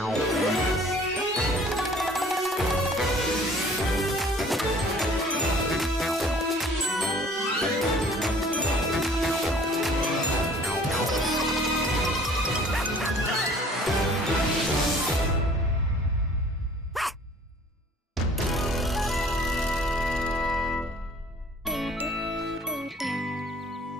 の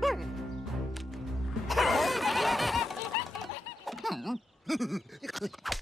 Hmm.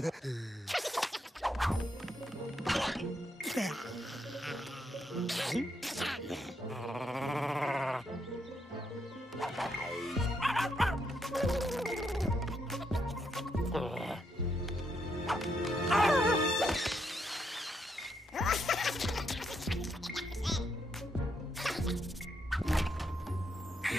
Yeah.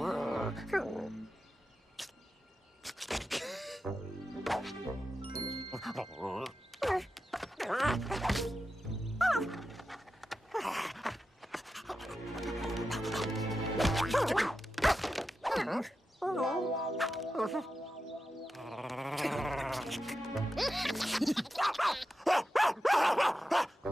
Oh!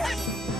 Okay.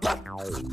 Oh!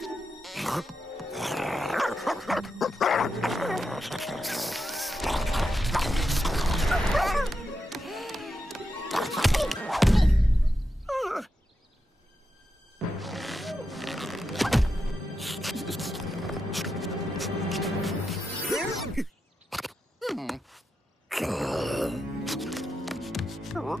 そう？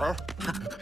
好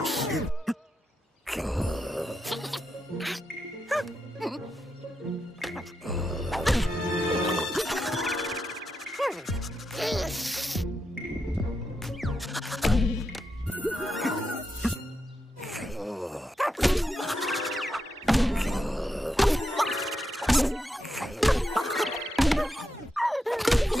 フ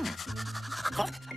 ン。はっ。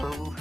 Oh.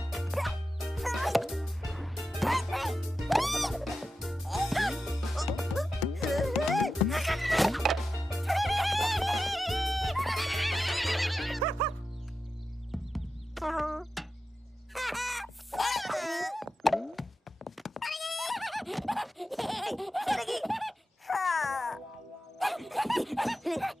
Ha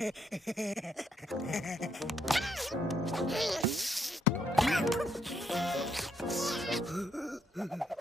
Huh?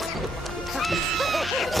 ハハハハ!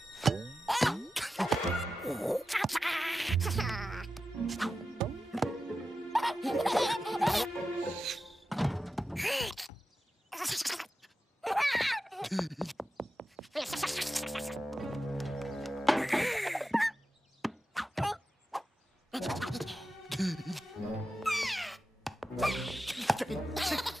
ちょけ。